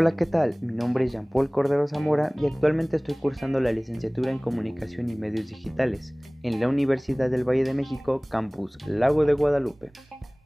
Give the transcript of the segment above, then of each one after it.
Hola, ¿qué tal? Mi nombre es Jean-Paul Cordero Zamora y actualmente estoy cursando la licenciatura en Comunicación y Medios Digitales en la Universidad del Valle de México, Campus Lago de Guadalupe,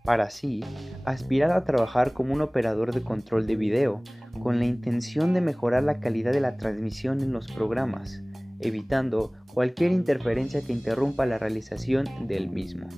para así aspirar a trabajar como un operador de control de video con la intención de mejorar la calidad de la transmisión en los programas, evitando cualquier interferencia que interrumpa la realización del mismo,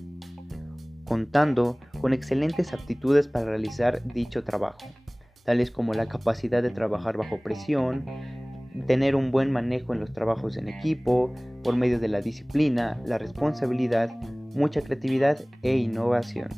contando con excelentes aptitudes para realizar dicho trabajo tales como la capacidad de trabajar bajo presión, tener un buen manejo en los trabajos en equipo, por medio de la disciplina, la responsabilidad, mucha creatividad e innovación.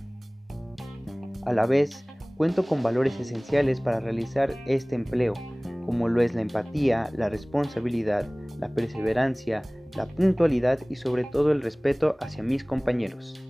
A la vez, cuento con valores esenciales para realizar este empleo, como lo es la empatía, la responsabilidad, la perseverancia, la puntualidad y sobre todo el respeto hacia mis compañeros.